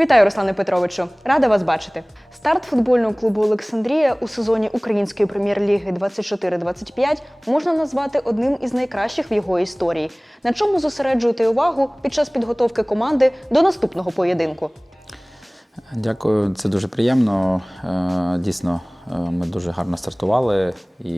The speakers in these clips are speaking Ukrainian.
Вітаю, Руслане Петровичу! Рада вас бачити. Старт футбольного клубу Олександрія у сезоні Української прем'єр-ліги 24-25 можна назвати одним із найкращих в його історії. На чому зосереджуєте увагу під час підготовки команди до наступного поєдинку? Дякую, це дуже приємно. Е, Дійсно, е, ми дуже гарно стартували, і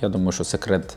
я думаю, що секрет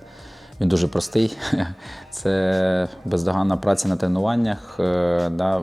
він дуже простий. Це бездоганна праця на тренуваннях, е, да,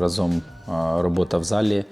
разом е, робота в залі.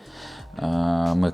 Е, Ми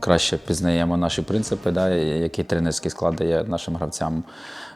краще пізнаємо наші принципи, да, які тренерський склад дає нашим гравцям.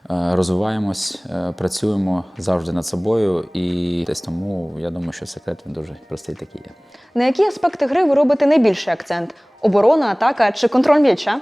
Розвиваємось, працюємо завжди над собою, і десь тому я думаю, що секрет він дуже простий такий є. На які аспекти гри ви робите найбільший акцент: оборона, атака чи контроль м'яча?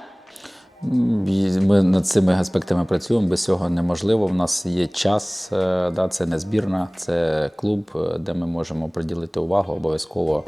Ми над цими аспектами працюємо. Без цього неможливо. У нас є час, е, да, це не збірна, це клуб, е, де ми можемо приділити увагу обов'язково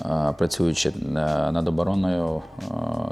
е, працюючи над обороною,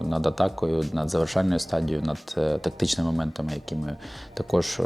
над атакою, над завершальною стадією, над тактичними моментами, які ми також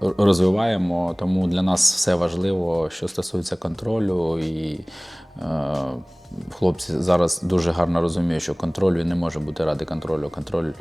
розвиваємо. Тому для нас все важливо, що стосується контролю і. Хлопці зараз дуже гарно розуміють, що контроль він не може бути ради контролю. Контроль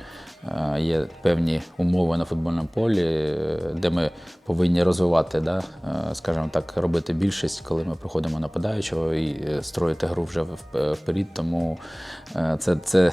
е, є певні умови на футбольному полі, е, де ми повинні розвивати, да, е, скажімо так, робити більшість, коли ми проходимо нападаючого і строїти гру вже вперед. Тому це, це,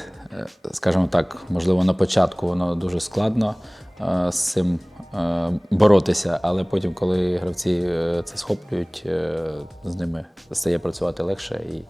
скажімо так, можливо, на початку воно дуже складно з цим боротися, але потім, коли гравці це схоплюють, з ними стає працювати легше, і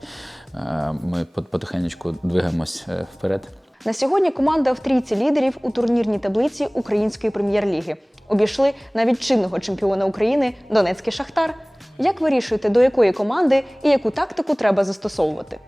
ми пот- потихенечку двигаємось е, вперед. На сьогодні команда в трійці лідерів у турнірній таблиці Української прем'єр-ліги. Обійшли навіть чинного чемпіона України Донецький Шахтар. Як вирішуєте, до якої команди і яку тактику треба застосовувати?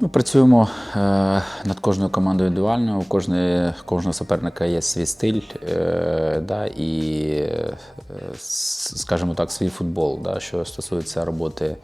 Ми працюємо е, над кожною командою індивідуально. У кожної, кожного суперника є свій стиль е, да, і, е, скажімо так, свій футбол, да, що стосується роботи е,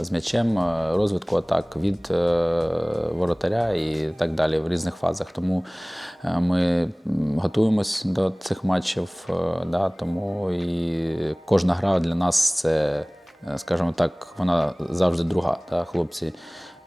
з м'ячем, е, розвитку атак від е, воротаря і так далі в різних фазах. Тому е, ми готуємось до цих матчів, е, да, тому і кожна гра для нас це, е, скажімо так, вона завжди друга. Да, хлопці.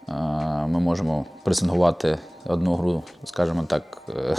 Е, Ми можемо пресингувати одну гру, скажімо так, е,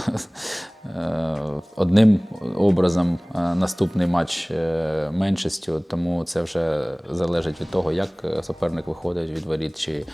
е, одним образом, е, наступний матч меншістю, тому це вже залежить від того, як суперник виходить від воріт чи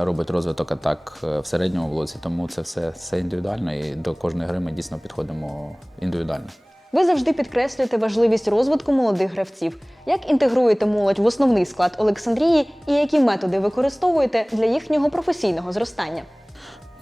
робить розвиток атак в середньому блоці. Тому це все, все індивідуально і до кожної гри ми дійсно підходимо індивідуально. Ви завжди підкреслюєте важливість розвитку молодих гравців. Як інтегруєте молодь в основний склад Олександрії і які методи використовуєте для їхнього професійного зростання?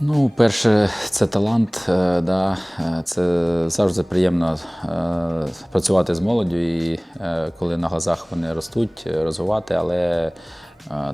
Ну, перше, це талант. е, Да. е, Це завжди приємно е, працювати з молоддю, і коли на глазах вони ростуть, розвивати, але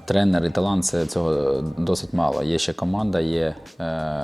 тренер і талант це цього досить мало. Є ще команда, є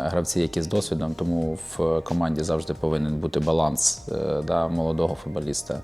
гравці, які з досвідом, тому в команді завжди повинен бути баланс да, молодого футболіста,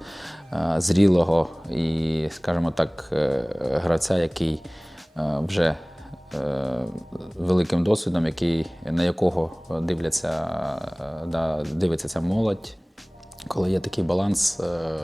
зрілого і, скажімо так, гравця, який вже великим досвідом, який, на якого дивляться, е, да, дивиться ця молодь. Коли є такий баланс, е,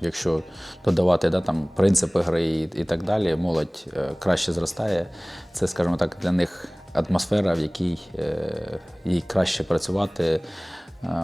якщо додавати да, там, принципи гри і, і так далі, молодь е, краще зростає. Це, скажімо так, для них атмосфера, в якій е, їй краще працювати, е,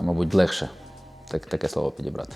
мабуть, легше так, таке слово підібрати.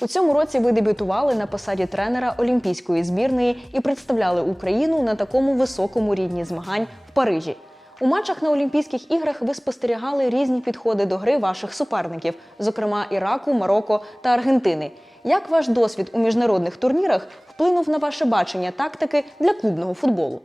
У цьому році ви дебютували на посаді тренера Олімпійської збірної і представляли Україну на такому високому рівні змагань в Парижі. У матчах на Олімпійських іграх ви спостерігали різні підходи до гри ваших суперників, зокрема Іраку, Марокко та Аргентини. Як ваш досвід у міжнародних турнірах вплинув на ваше бачення тактики для клубного футболу?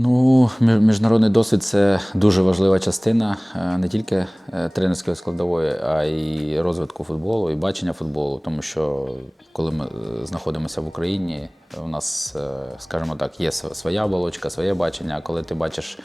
Ну, міжнародний досвід це дуже важлива частина е, не тільки е, тренерської складової, а й розвитку футболу і бачення футболу. Тому що коли ми е, знаходимося в Україні, у нас, скажімо так, є своя оболочка, своє бачення. А коли ти бачиш,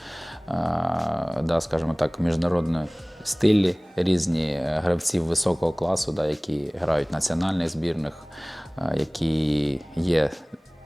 да, скажімо так, міжнародні стилі різні гравців високого класу, да, які грають в національних збірних, які є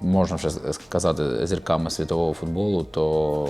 можна вже сказати, зірками світового футболу, то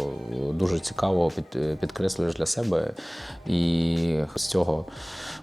дуже цікаво під, підкреслюєш для себе. І з цього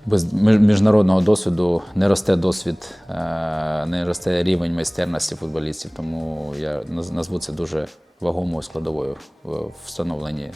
без міжнародного досвіду не росте досвід, е, не росте рівень майстерності футболістів. Тому я назву це дуже вагомою складовою в встановленні е,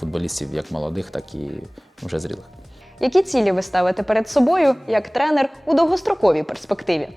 футболістів як молодих, так і вже зрілих. Які цілі ви ставите перед собою як тренер у довгостроковій перспективі?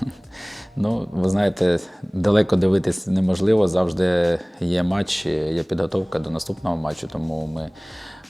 Ну, ви знаєте, далеко дивитись неможливо. Завжди є матч, є підготовка до наступного матчу, тому ми,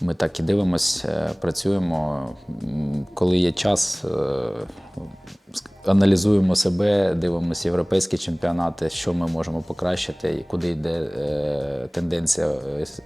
ми так і дивимось, е, працюємо. Коли є час, е, аналізуємо себе, дивимося європейські чемпіонати, що ми можемо покращити і куди йде е, тенденція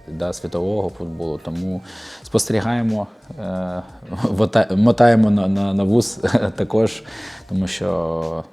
да, світового футболу. Тому спостерігаємо, мотаємо на, на, на вуз також, тому що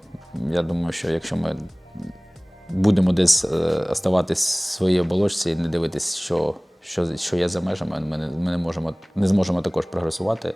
я думаю, що якщо ми будемо десь е, оставатись в своїй оболочці і не дивитись, що, що, що є за межами, ми не, ми не можемо не зможемо також прогресувати.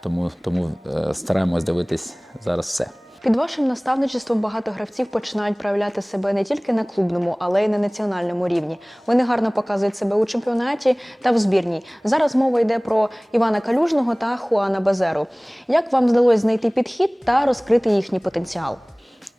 Тому, тому е, стараємось дивитись зараз все. Під вашим наставничеством багато гравців починають проявляти себе не тільки на клубному, але й на національному рівні. Вони гарно показують себе у чемпіонаті та в збірній. Зараз мова йде про Івана Калюжного та Хуана Базеру. Як вам вдалося знайти підхід та розкрити їхній потенціал?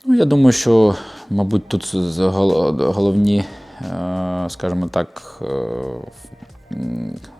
Ну, я думаю, що, мабуть, тут головні, е, скажімо так, е,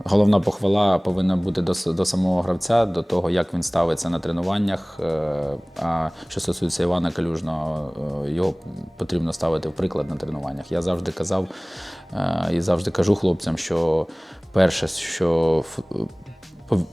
головна похвала повинна бути до, до самого гравця, до того, як він ставиться на тренуваннях. Е, А що стосується Івана Калюжного, його потрібно ставити в приклад на тренуваннях. Я завжди казав і завжди кажу хлопцям, що перше, що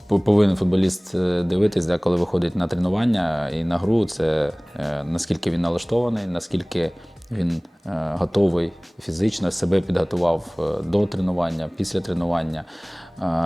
Повинен футболіст е, дивитись, да, коли виходить на тренування і на гру, це е, наскільки він налаштований, наскільки він е, готовий фізично, себе підготував до тренування, після тренування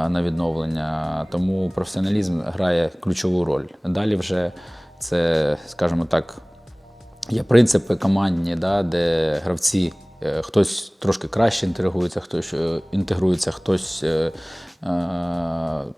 на відновлення. Тому професіоналізм грає ключову роль. Далі вже це, скажімо так, Є принципи командні, да, де гравці хтось трошки краще інтегрується, хтось інтегрується, хтось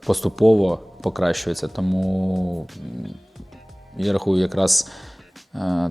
поступово покращується. Тому я рахую, якраз е,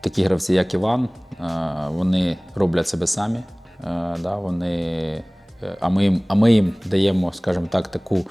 такі гравці, як Іван, е, вони роблять себе самі. Е, да, вони, е, а, ми їм, а ми їм даємо, скажімо так, таку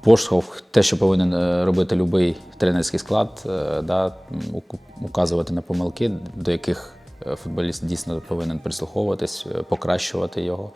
поштовх, те, що повинен е, робити будь-який тренерський склад, е, да, указувати на помилки, до яких е, футболіст дійсно повинен прислуховуватись, е, покращувати його,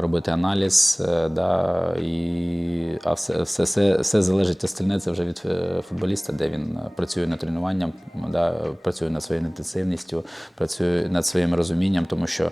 робити аналіз. е, Да, і, а все, все, все, все залежить остальне, це вже від е, футболіста, де він е, працює над тренуванням, да, працює над своєю інтенсивністю, працює над своїм розумінням, тому що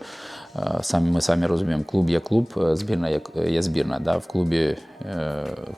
е, самі ми самі розуміємо, клуб є клуб, е, збірна є, збірна. Да? В клубі е,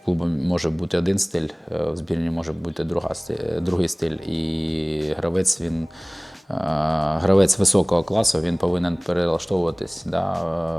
в клубі може бути один стиль, е, в збірні може бути друга, другий стиль. І гравець він. Е, Гравець високого класу він повинен перелаштовуватись. Да?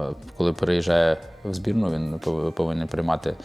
е, Коли переїжджає в збірну, він повинен приймати,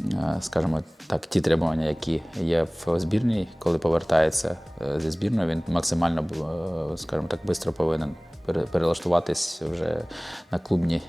е, скажімо так, ті требування, які є в збірній. Коли повертається зі збірної, він максимально, скажімо так, швидко повинен перелаштуватись вже на клубні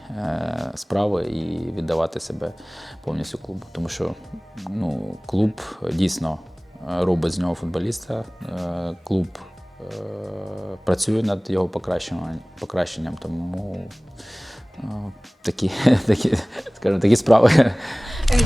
справи і віддавати себе повністю клубу. Тому що ну, клуб дійсно робить з нього футболіста. Клуб е, працює над його покращенням, тому е, такі, такі, скажімо, такі справи. Е,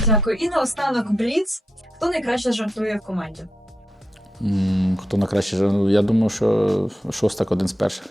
Дякую. І наостанок Бліц. Хто найкраще жартує в команді? Хто на краще? жив? Ну, Я думаю, що шостак один з перших.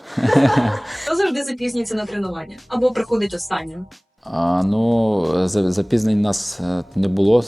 Хто завжди запізнюється на тренування або приходить останнім? А, ну, запізнень нас не було,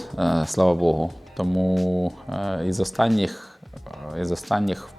слава Богу. Тому із останніх, із останніх,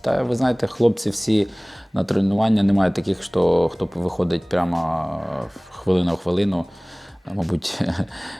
та ви знаєте, хлопці всі на тренування немає таких, що хто виходить прямо хвилина в хвилину. Мабуть,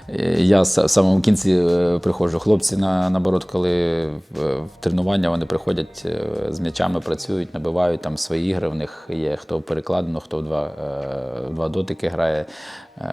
я в самому кінці е, приходжу. Хлопці на, наоборот, коли в, тренування вони приходять е, з м'ячами, працюють, набивають там свої ігри. В них є хто перекладено, хто в два, е, в два дотики грає,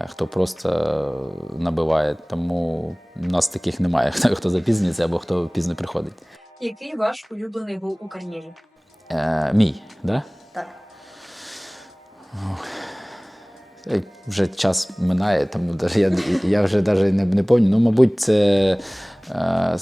хто просто набиває. Тому нас таких немає, хто запізнюється або хто пізно приходить. Який ваш улюблений гол у кар'єрі? Е, мій, да? Так. Е, Вже час минає, тому я, я вже навіть не, не пам'ятаю. Ну, мабуть, це е,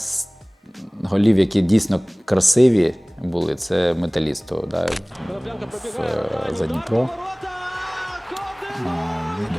голів, які дійсно красиві були, це металісту да, в, е, за Дніпро.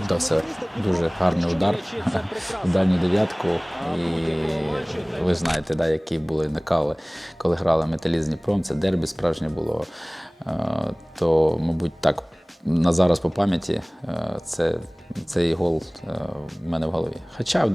Вдався дуже гарний удар в дальню дев'ятку. І ви знаєте, да, які були накали, коли грали металіст з Дніпром. Це дербі справжнє було. Е, То, мабуть, так на зараз по пам'яті е, це, цей гол е, в мене в голові. Хоча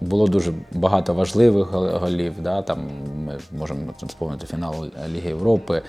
було дуже багато важливих гол- голів. Да? Там ми можемо вспомнити фінал Ліги Європи.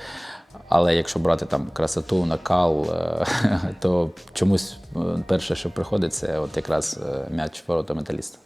Але якщо брати там красоту, накал, е, то чомусь е, перше, що приходить, це от якраз е, м'яч ворота металіста.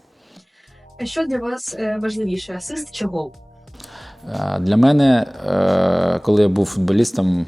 Що для вас важливіше, асист чи гол? Для мене, коли я був футболістом,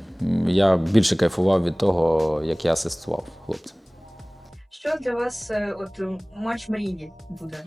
я більше кайфував від того, як я асистував хлопцям. Що для вас от матч мрії буде?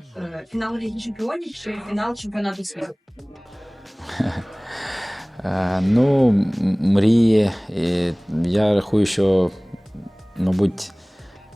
Фінал Ліги Чемпіонів чи фінал чемпіонату світу? Е, Ну, мрії. Я рахую, що, мабуть,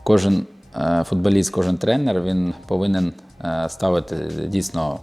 кожен е, футболіст, кожен тренер він повинен е, ставити дійсно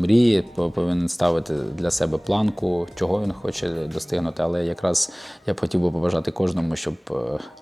мрії, повинен ставити для себе планку, чого він хоче достигнути. Але якраз я б хотів би побажати кожному, щоб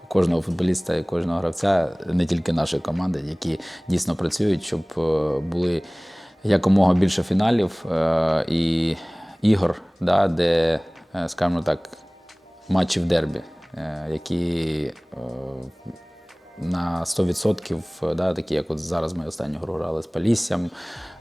кожного футболіста і кожного гравця, не тільки нашої команди, які дійсно працюють, щоб були якомога більше фіналів і ігор, да, де, е, скажімо так, матчі в дербі, е, які е, на 100%, е, да, такі як от зараз ми останню грали з Поліссям,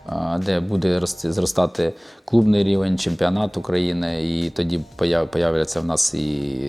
е, де буде зростати клубний рівень, чемпіонат України, і тоді появ- появляться в нас і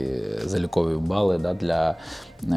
залікові бали да, для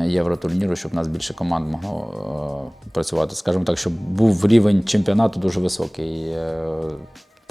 євротурніру, щоб у нас більше команд могло працювати. Скажімо так, щоб був рівень чемпіонату дуже високий.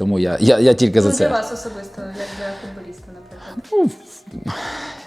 Е, Тому я, я, я тільки за це. Для вас особисто, як для футболіста, наприклад.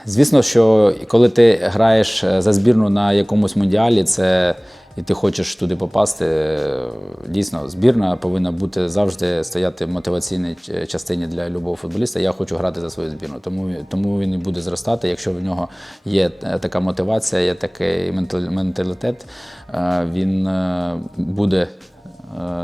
Звісно, що коли ти граєш е, за збірну на якомусь мундіалі, це і ти хочеш туди попасти. е, Дійсно, збірна повинна бути завжди стояти в мотиваційній частині для любого футболіста. Я хочу грати за свою збірну. Тому, тому він і буде зростати. Якщо в нього є е, така мотивація, є такий ментал- менталітет, е, він е, буде е,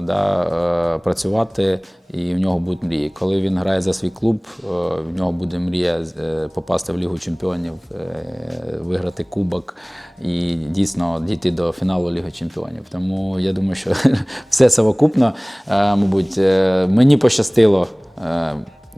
да, е, працювати, і в нього будуть мрії. Коли він грає за свій клуб, е, в нього буде мрія е, попасти в Лігу Чемпіонів, е, виграти кубок і дійсно дійти до фіналу Ліги Чемпіонів. Тому я думаю, що все совокупно, е, мабуть, е, мені пощастило.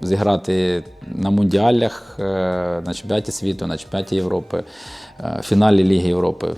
Зіграти на мундіалях, е, на чемпіонаті світу, на чемпіонаті Європи, е, фіналі Ліги Європи.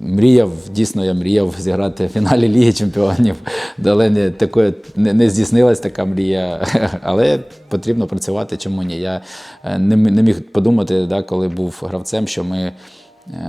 Мріяв, дійсно, я мріяв зіграти в фіналі Ліги Чемпіонів. Але не, такої, не, не здійснилась така мрія. Але потрібно працювати, чому ні. Я е, не, не міг подумати, да, коли був гравцем, що ми.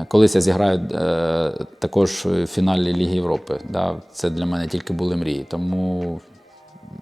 Колись я зіграю е, також в фіналі Ліги Європи. Да? Це для мене тільки були мрії. Тому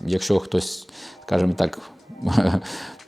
якщо хтось, скажімо так,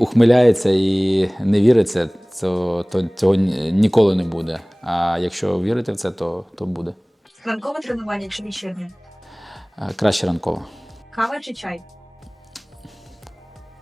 ухмиляється і не віриться, то, то цього ніколи не буде. А якщо вірити в це, то, то буде. Ранкове тренування чи вечірнє? Е, Краще ранково. Кава чи чай?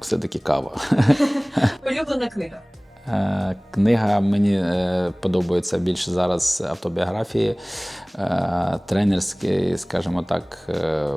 Все-таки кава. Улюблена книга. Е, Книга мені е, подобається більше зараз автобіографії, е, тренерські, скажімо так, е, е,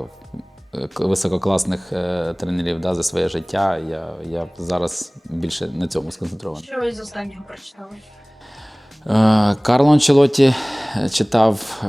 висококласних е, тренерів да, за своє життя. Я, я зараз більше на цьому сконцентрований. Що ви з останнього прочитали? Е, Карло Анчелотті е, читав е,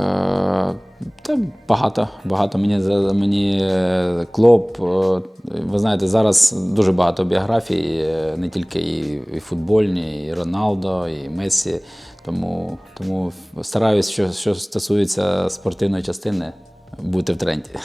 та багато, багато. Мені мені е, Клоп. е, Ви знаєте, зараз дуже багато біографій, е, не тільки і, і футбольні, і Роналдо, і Месі. Тому, тому стараюсь, що, що стосується спортивної частини, бути в тренді.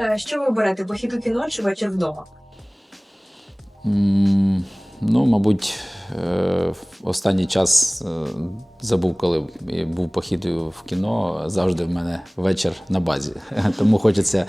Е, Що ви берете? Похід у кіно чи вечір вдома? Ну, мабуть, е, в останній час е, забув, коли був похід в кіно. Завжди в мене вечір на базі. Тому хочеться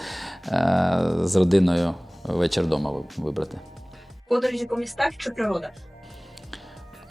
е, з родиною вечір вдома вибрати. Подорожі по містах чи природа?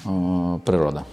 О, Природа.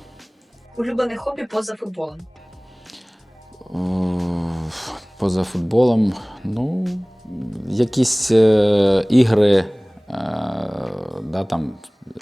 Улюблене хобі поза футболом. О, Поза футболом, ну, якісь е, ігри, е, да, там,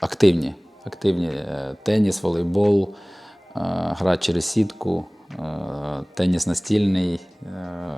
активні. активні е, теніс, волейбол, е, гра через сітку, е, теніс настільний, е,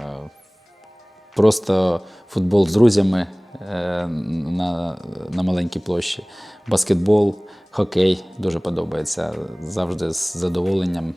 просто футбол з друзями е, на, на маленькій площі, баскетбол, хокей дуже подобається. Завжди з задоволенням.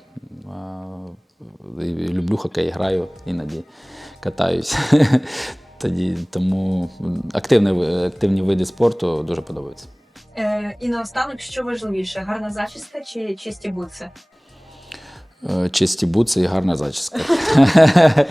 Е, Люблю хокей, граю іноді катаюсь. Тоді, тому активні, активні види спорту дуже подобаються. Е, і наостанок, що важливіше, гарна зачіска чи чисті бутси? Е, Чисті бутси і гарна зачіска.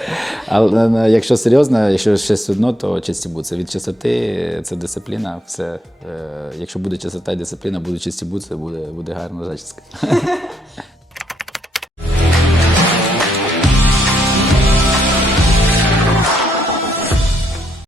Але е, якщо серйозно, якщо щось одно, то чисті бутси. Від чистоти це дисципліна. Все. Е, Якщо буде чистота і дисципліна, будуть чисті бутси, буде, буде гарна зачіска.